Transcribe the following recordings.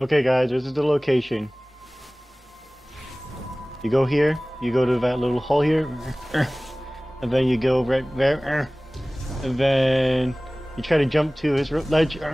Okay, guys, this is the location. You go here, you go to that little hole here, and then you go right there, and then you try to jump to this ledge.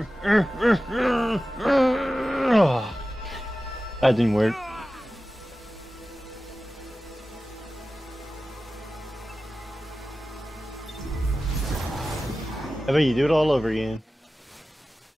That didn't work. I bet you do it all over again.